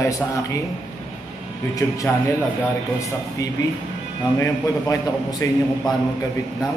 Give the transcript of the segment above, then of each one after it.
tayo sa aking YouTube channel, Agari Construct TV. Uh, ngayon po, ipapakita ko po sa inyo kung paano magkabit ng,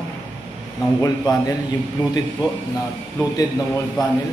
ng wall panel, yung fluted po, na fluted na wall panel.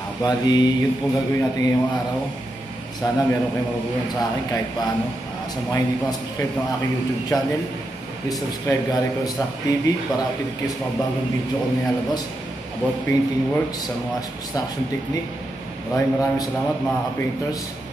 Uh, bali, yun po gagawin natin ngayong araw. Sana meron kayong magagawin sa akin kahit paano. Uh, sa mga hindi pa subscribe ng aking YouTube channel, please subscribe Gary Construct TV para update kayo sa mga bagong video ko nilalabas about painting works, sa mga construction technique. Maraming maraming salamat mga ka-painters.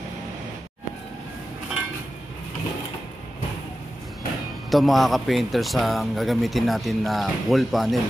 Ito mga ka-painters ang gagamitin natin na wall panel.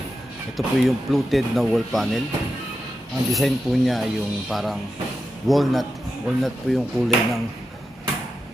Ito po yung fluted na wall panel. Ang design po niya yung parang walnut. Walnut po yung kulay ng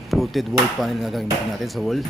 fluted wall panel na gagamitin natin sa wall.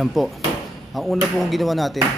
Yan po. Ang una po ang ginawa natin,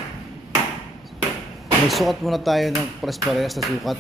Magsukat muna tayo ng pares-parehas na sukat.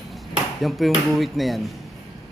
Yan po yung guhit na yan.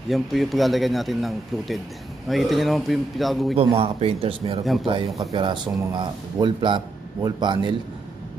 Yan po yung paglalagay natin ng fluted. Makikita niyo naman po yung pinakaguhit po mga ka-painters. Meron yan po tayong kapirasong mga wall, pla- wall panel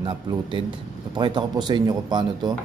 na fluted. Napakita ko po sa inyo kung paano to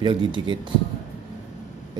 pinagdidikit.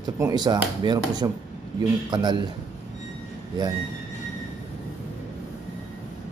Ito pong isa, meron po siyang yung kanal. Yan.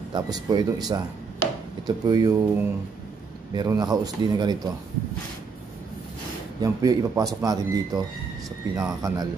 Tapos po itong isa, ito po yung meron nakausli na ganito. Yan po yung ipapasok natin dito sa pinaka-kanal.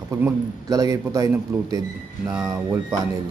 Kapag maglalagay po tayo ng fluted na wall panel,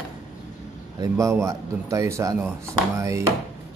halimbawa, doon tayo sa ano, sa may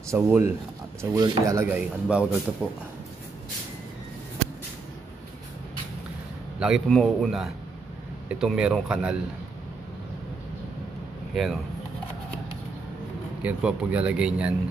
sa wall, sa wall ilalagay, halimbawa dito po. Lagi po mauuna itong merong kanal. Yan o. Yan po paglalagay niyan.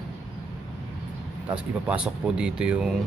Tapos ipapasok po dito yung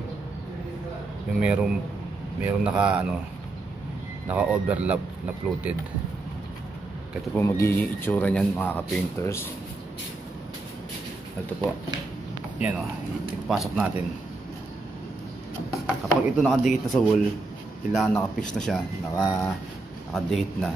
yung merong merong naka ano naka overlap na fluted. Ito po magiging itsura niyan mga ka-painters. Ito po. Yan o ipasok natin. Kapag ito nakadikit na sa wall kailangan nakafix na siya. Naka nakadikit na.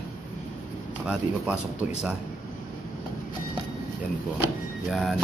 Saka natin ipapasok itong isa. Yan po. Yan.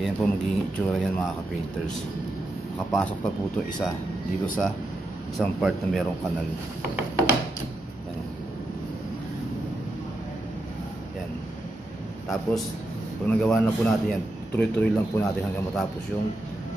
Yan po magiging itsura niyan mga ka-painters. Nakapasok na po ito isa dito sa isang part na merong kanal. Yan. Yan. Tapos pag nagawa na po natin yan tuloy-tuloy lang po natin hanggang matapos yung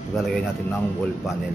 paglalagay natin ng wall panel.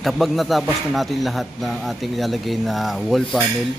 Kapag natapos na natin lahat ng ating ilalagay na wall panel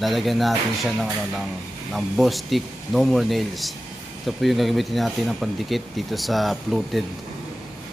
lalagyan natin siya ng ano ng ng boss stick no more nails. Ito po yung gagamitin natin ng pandikit dito sa fluted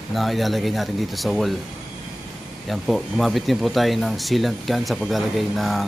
na ilalagay natin dito sa wall. Yan po, gumamit din po tayo ng sealant gun sa paglalagay ng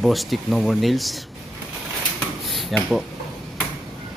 boss stick no more nails. Yan po.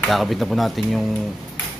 Kakabit na po natin yung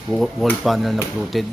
wall panel na fluted.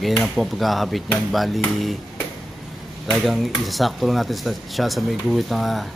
Ganyan lang po ang pagkakabit niyan. Bali, talagang isasakto lang natin siya sa may guhit na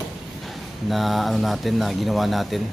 na ano natin na ginawa natin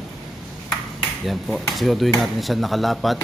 yan po siguraduhin natin siya nakalapat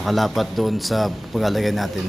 nakalapat doon sa paglalagay natin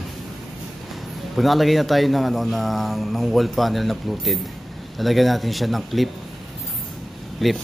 pag nakalagay na tayo ng, ano, ng, ng wall panel na fluted lalagyan natin siya ng clip. Clip.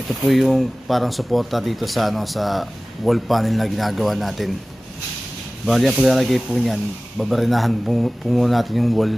Ito po yung parang suporta dito sa ano sa wall panel na ginagawa natin. Bali ang paglalagay po niyan babarinahan po, po natin yung wall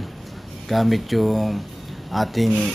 gamit yung ating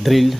drill.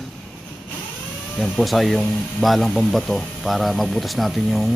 Yan po sa yung balang pambato para mabutas natin yung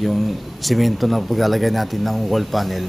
yung simento na paglalagay natin ng wall panel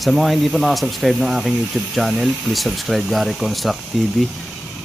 sa mga hindi pa nakasubscribe ng aking youtube channel please subscribe Gary Construct TV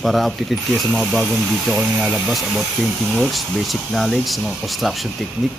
para updated kayo sa mga bagong video ko nilalabas about painting works, basic knowledge sa mga construction technique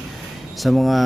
sa mga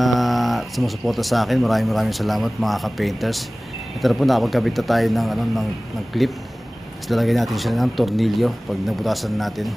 sumusuporta sa akin maraming maraming salamat mga ka-painters ito na po nakapagkabit na tayo ng, ano, ng, ng clip tapos lalagyan natin siya ng tornilyo pag nabutasan natin.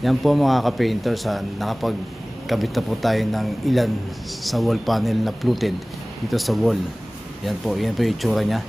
Yan po mga ka-painters ha, nakapagkabit na po tayo ng ilan sa wall panel na fluted dito sa wall. Yan po, yan po yung itsura niya.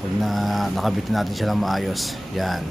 Pag na, nakabit natin siya ng maayos. Yan.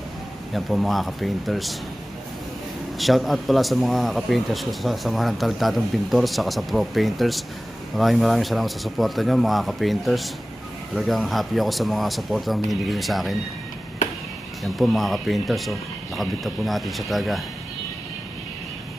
Yan po mga ka-painters. Shout out pala sa mga ka-painters ko sa samahan ng talentadong pintor saka sa pro painters. Maraming maraming salamat sa suporta nyo mga ka-painters. Talagang happy ako sa mga support na binibigay nyo sa akin. Yan po mga ka-painters oh. Nakabit na po natin siya talaga.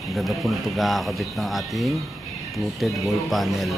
Ang ganda po ng pagkakabit ng ating fluted wall panel.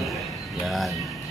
Yan.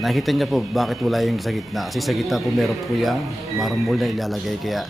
Nakita niya po bakit wala yung sa gitna. Kasi sa gitna po meron po yung marmol na ilalagay. Kaya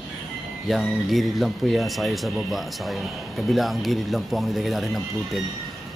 yung gilid lang po yan sa sa baba. Sa yung kabila ang gilid lang po ang nilagay natin ng fluted.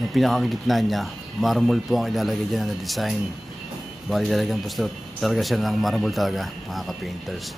Yung pinakagitna niya, marmol po ang ilalagay dyan na design. Bali talagang po talaga siya ng marmol talaga mga ka-painters.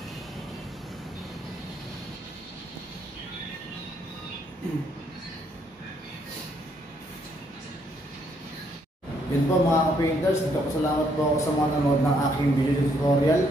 Yun po mga ka-painters, nagpapasalamat po ako sa mga nanood ng aking video tutorial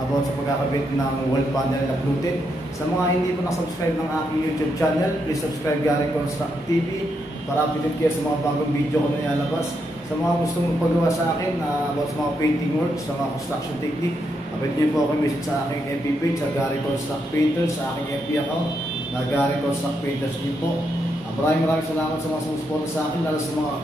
about sa pagkakabit ng wall panel na fluted. Sa mga hindi po nakasubscribe ng aking YouTube channel, please subscribe Gary Construct TV para updated kayo sa mga bagong video ko na nilalabas. Sa mga gusto mong pagawa sa akin uh, about sa mga painting works, sa mga construction technique, update niyo po ako message sa aking FB page sa Gary Construct Painters, sa aking FB account na Gary Construct Painters din po. Uh, maraming maraming salamat sa mga sumusuporta sa akin, lalo sa mga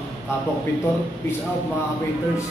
kapwa ko. Peace out mga painters.